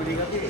売りが出る。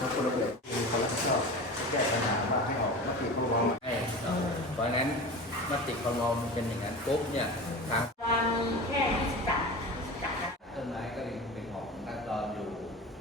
ทางคนระเบียบมีคนรับผิดชอบแก้ปัญหาว่าให้ออกมาติดเขาร้องให้เพราะงั้นมติคอรมอมันเป็นอย่างนั้นปุ๊บเนี่ยทางวันแค่จัดจัดนะต้นไม้ก็ยังเป็นของขั้นตอนอยู่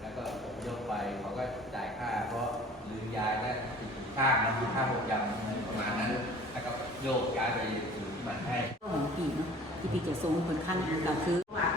แล้วก็ผมยกไปเขาก็จ่ายค่า เพราะลืมย้ายและติดค่ามันคือค่าหกยำประมาณนั้นแล้วก็โยกย้ายไปสู่ที่มันให้ก็ของปีเนาะที่ปีจะทรงค่อนข้างก็คือว่า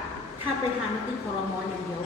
ถ้าไปทานมติคอรมออย่างเดียว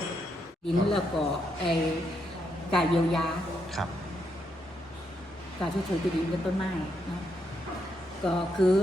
ดินแล้วก็ไอ การเยียวยา ครับ การช่วยเหลือที่ดินเป็นต้นไม้เนาะก็คือ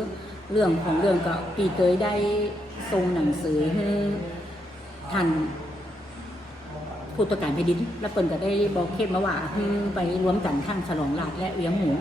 เรื่องของเรื่องก็ปีเคยได้ทรงหนังสือให้ท่านผู้ตรวจการแผ่นดินแล้วเปิ่นก็ได้บอกเคสมาว่าให้ไปรวมกันทั้งฉลองลาดและเวียงหมู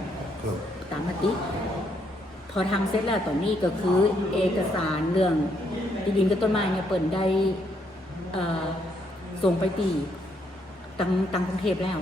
ครับตามมติ พอทำเสร็จแล้วตอนนี้ก็คือเอกสารเรื่องที่ดินกับต้นไม้เนี่ยเปิดได้เอ่อส่งไปตี ตังตังกรุงเทพแล้ว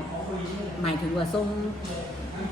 หมายถึงว่าส่ง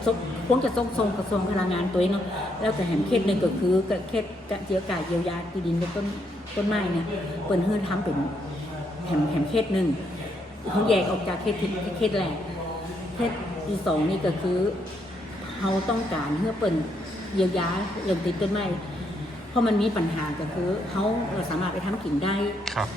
ส่งคงจะส่งส่งกระทรวงพลังงานตัวเองเนาะแล้วก็แหมเขตหนึ่งก็คือกระเขตกระเจียวกายเยียวยาที่ดินกับต้นต้นไม้เนี่ยเปิดเฮือทำเป็นแหมแหมเขตหนึ่งเขาแยกออกจากเขตที่เขตแรกเขตที่สองนี่ก็คือเขาต้องการเพื่อเปิดเยียวยาเรื่องติดต้นไม้ เพราะมันมีปัญหาก็คือเขาเราสามารถไปทำกิ่งได้ครับ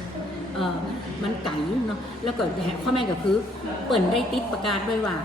เออมันไก่เนาะแล้วก็แหกข้อแม่ก็คือ เปิดได้ติดประกาศไว้ว่า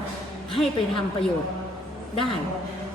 ให้ไปทำประโยชน์ได้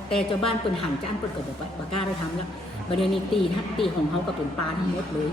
แต่เจ้าบ้านเปิดหันจ้านเปิดก็บอกว่าประกาศได้ทำแล้วประเด็นนี้ตีทักตีของเขาก็เป็นปลาทั้งหมดเลย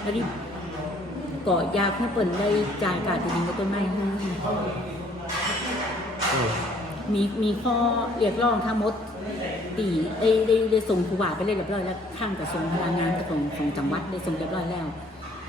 แล้วนี่ก็อยากให้เปิดได้จ่ายการติดดินกับต้นไม้ให้มีมีข้อเรียกร้องทั้งหมด ตีได้ได้ได้ส่งผู้ว่าไปเรียบร้อยแล้วข้างกระทรวงพลังงานของของจังหวัดได้ส่งเรียบร้อยแล้ว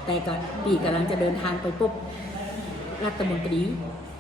แต่ก็ปีกำลังจะเดินทางไปปุ๊บรัฐมนตรี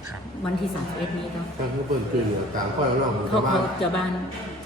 ครับวันที่สามสิบเอ็ดนี้ก็ถ้าเขาเปิดช่วยเหลือการข้อร้องของเขาชาวบ้าเขานจะบ้าน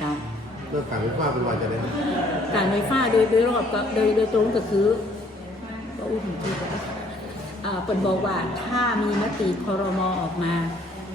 จะเรื่องการไฟฟ้าเป็นว่าจะได้การไฟฟ้าโดยโดยรอบก็โดยโดยตรงก็คือก็อุ้มที่อ่าเปิดบอกว่าถ้ามีมติคอรมอออกมา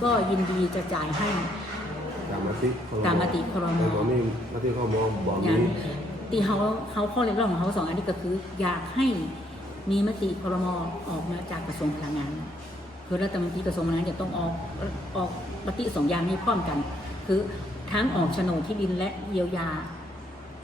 ก็ยินดีจะจ่ายให้ ตามมติตามมติครมบอกนี่มติข้อมอบอกอย่างนี้ที่เขาเขาข้อเรียกร้องของเขาสองอันนี้ก็คือ อยากให้มีมติครมออกมาจากกระทรวงพลังงาน คือรัฐมนตรีกระทรวงพลังงานจะต้องออกออกมติสองอย่างนี้พร้อมกัน คือทั้งออกโฉนดที่ดินและเยียวยา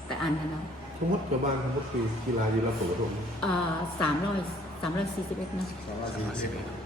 แต่อันนั้นนะสมมติชาวบ้านสมมติคือกีฬาอยู่รับผลกระทบสามร้อยสามร้อยสี่สิบเอ็ดนะสามร้อย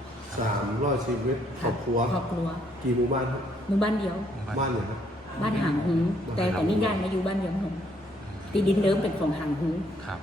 ชีวิตครอบครัว ครอบครัวกี่หมู่บ้านครับหมู่บ้านเดียว บ้านเนี่ยครับ บ้านหางหูแต่แต่นี่ย้ายมาอยู่บ้านเดียวหงที่ดินเดิมเป็นของหางหูครับ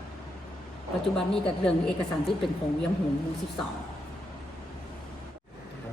ปัจจุบันนี้กับเรื่องเอกสารที่เป็นของเวียงหงหมู่สิบสอง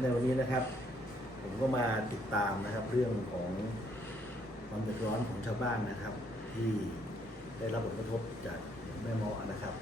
ในวันนี้นะครับ ผมก็มาติดตามนะครับ เรื่องของความเดือดร้อนของชาวบ้านนะครับ ที่ได้รับผลกระทบจากแม่เมาะนะครับ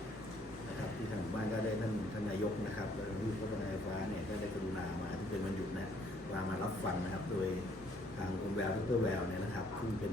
นะครับที่ทางหมู่บ้านก็ได้ท่านท่านนายกนะครับและรีบพัฒนาไฟฟ้าเนี่ยก็ได้กรุณามาที่เป็นวันหยุดนะมามารับฟังนะครับ โดยทางคุณแววดรแววเนี่ยนะครับซึ่งเป็น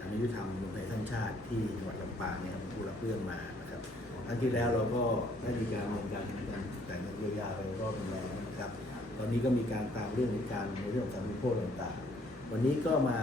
ทางยุติธรรมรวมไทยสร้างชาติที่จังหวัดลำปางเนี่ยเป็นผู้รับเรื่องมานะครับครั้งที่แล้วเราก็ได้มีการดำเนินการในการจ่ยเงินเยียวยาไปรอบนึงแล้วนะครับ ตอนนี้ก็มีการตามเรื่องในการในเรื่องของการบริโภคต่างๆ วันนี้ก็มา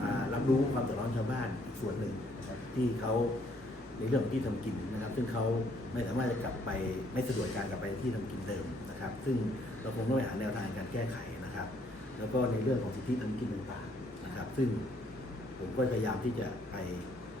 มารับรู้ความเดือดร้อนชาวบ้านอีกส่วนหนึ่งที่เขา ในเรื่องของที่ทำกินนะครับ ซึ่งเขาไม่สามารถจะกลับไปไม่สะดวกการกลับไปที่ทำกินเดิมนะครับ ซึ่งเราคงต้องไปหาแนวทางการแก้ไขนะครับ แล้วก็ในเรื่องของสิทธิทำกินต่างๆนะครับ ซึ่งผมก็พยายามที่จะไป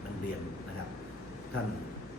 นำเรียนนะครับ ท่าน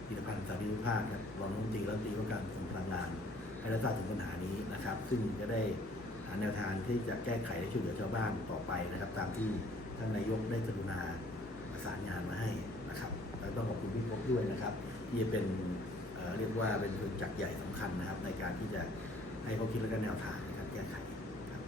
พิรพันธ์สารีวิภาคครับรองรัฐมนตรีรัฐมนตรีว่าการกระทรวงพลังงานให้รับทราบถึงปัญหานี้นะครับ ซึ่งจะได้หาแนวทางที่จะแก้ไขและช่วยเหลือชาวบ้านต่อไปนะครับ ตามที่ท่านนายกได้กรุณาประสานงานมาให้ ต้องขอบคุณพี่พบด้วยนะครับ ที่เป็นเอ่อเรียกว่าเป็นคนจักรใหญ่สำคัญนะครับ ในการที่จะให้เขาคิดและก็แนวทางในการแก้ไขครับ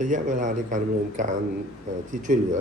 ระยะเวลาในการดำเนินการเอ่อที่ช่วยเหลือ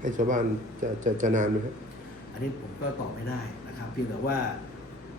ให้ชาวบ้านจะจะจะนานไหมครับอันนี้ผมก็ตอบไม่ได้นะครับ เพียงแต่ว่า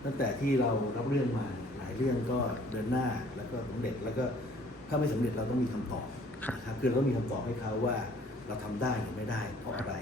ตั้งแต่ที่เรารับเรื่องมาหลายเรื่องก็เดินหน้าแล้วก็สำเร็จแล้วก็ถ้าไม่สำเร็จเราต้องมีคำตอบนะครับคือเราต้องมีคำตอบให้เขาว่าเราทำได้หรือไม่ได้เพราะอะไร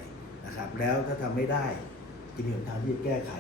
นะครับ แล้วถ้าทำไม่ได้ จะมีหนทางที่จะแก้ไข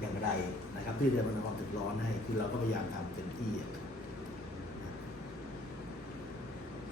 อย่างไรนะครับ ที่จะบรรเทาความเดือดร้อนให้คือเราก็พยายามทำเต็มที่อะ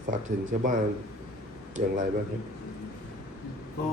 ฝากถึงชาวบ้านอย่างไรบ้างครับ ก็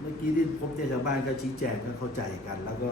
เมื่อกี้ที่พบเนี่ยชาวบ้านก็ชี้แจงก็เข้าใจกัน แล้วก็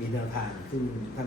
มีแนวทางซึ่งท่าน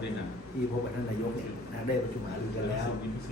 ที่พบกับท่านนายกเนี่ยนะได้ประชุมหารือกันแล้ว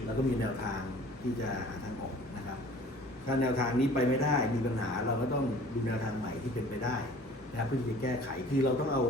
แล้วก็มีแนวทางที่จะหาทางออกนะครับ ถ้าแนวทางนี้ไปไม่ได้มีปัญหาเราก็ต้องดูแนวทางใหม่ที่เป็นไปได้ นะครับเพื่อที่จะแก้ไขคือเราต้องเอา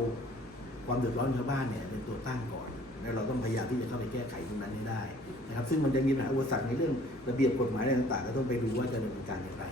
ความเดือดร้อนชาวบ้านเนี่ยเป็นตัวตั้งก่อน แล้วเราต้องพยายามที่จะเข้าไปแก้ไขตรงนั้นให้ได้นะครับซึ่งมันจะมีปัญหาอุปสรรคในเรื่องระเบียบกฎหมายอะไรต่างๆก็ต้องไปดูว่าจะดำเนินการอย่างไร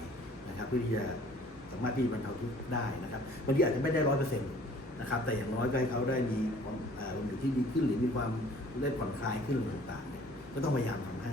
นะครับ เพื่อที่จะสามารถที่บรรเทาทุกข์ได้นะครับบางทีอาจจะไม่ได้ร้อยเปอร์เซ็นต์นะครับแต่อย่างน้อยก็ให้เขาได้มีความเอ่อความอยู่ที่ดีขึ้นหรือมีความได้ผ่อนคลายขึ้นอะไรต่างๆเนี่ยก็ต้องพยายามทำให้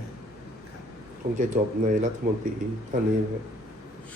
ครับคงจะจบในรัฐมนตรีท่านนี้นะครับ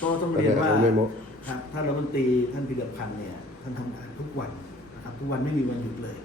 ก็ต้องเรียนว่าไม่เหมาะ ครับท่านรัฐมนตรีท่านพิรพันธ์เนี่ยท่านทำงานทุกวันนะครับ ทุกวันไม่มีวันหยุดเลย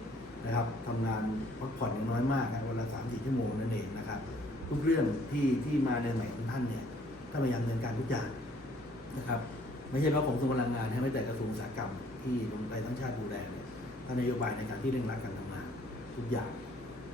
นะครับทำงานพักผ่อนอย่างน้อยมากนะวันละสามสี่ชั่วโมงนั่นเองนะครับ ทุกเรื่องที่ที่มาในใหม่ของท่านเนี่ยท่านพยายามดำเนินการทุกอย่างนะครับ ไม่ใช่เฉพาะของกระทรวงพลังงานนะไม่แต่กระทรวงอุตสาหกรรมที่ลงไปทั้งชาติดูแลเนี่ยท่านนโยบายในการที่เร่งรัดการทำงานทุกอย่าง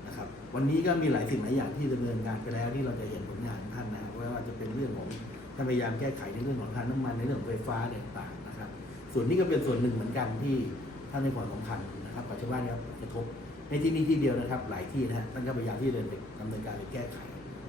นะครับ วันนี้ก็มีหลายสิ่งหลายอย่างที่ดำเนินการไปแล้วที่เราจะเห็นผลงานของท่านนะครับไม่ว่าจะเป็นเรื่องของ ท่านพยายามแก้ไขในเรื่องของทางน้ำมันในเรื่องไฟฟ้าอะไรต่างๆนะครับ ส่วนนี้ก็เป็นส่วนหนึ่งเหมือนกันที่ท่านให้ความสำคัญนะครับกับชาวบ้านนะครับกระทบในที่นี้ที่เดียวนะครับ หลายที่นะฮะท่านก็พยายามที่จะดำเนินการไปแก้ไข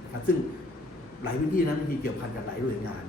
นะครับ ซึ่งหลายพื้นที่นั้นบางทีเกี่ยวพันกับหลายหน่วยงาน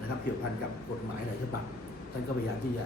นะครับ เกี่ยวพันกับกฎหมายหลายฉบับท่านก็พยายามที่จะ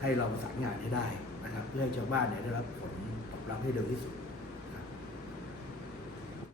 ให้เราประสานงานให้ได้นะครับ เพื่อให้ชาวบ้านเนี่ยได้รับผลตอบรับให้เร็วที่สุด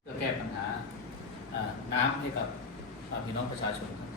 เพื่อแก้ปัญหาน้ำให้กับ พี่น้องประชาชนครับ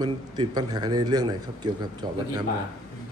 มันติดปัญหาในเรื่องไหนครับเกี่ยวกับเจาะพื้วัดนที่น้ำป่า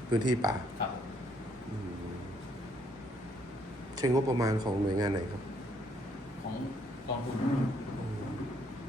พื้นที่ป่าครับอืมใช้งบประมาณของหน่วยงานไหนครับ ของกองทุน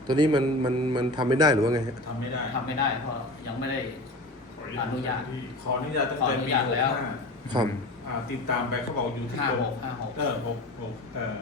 ตัวนี้มันมันมันทำไม่ได้หรือว่าไงฮะทำไม่ได้ทำไม่ได้เพราะยังไม่ได้อนุญาตขออนุญาตตั้งขอแต่อนุปีญาตหกแล้วห้าครับอ่าติดตามไปเขาบอกอยู่ที่ห้ากรหมกห้าหกเออหกหกเออ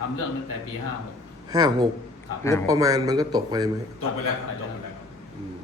ทำเรื่องตั้งแต่ปีห้าหกห้าหกครับงบประมาณมันก็ตกไปไหมตกไปแล้วครับตกไปแล้วอืม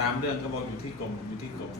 ตามเรื่องเขาบอกอยู่ที่กรมอยู่ที่กรม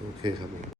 โอเคครับ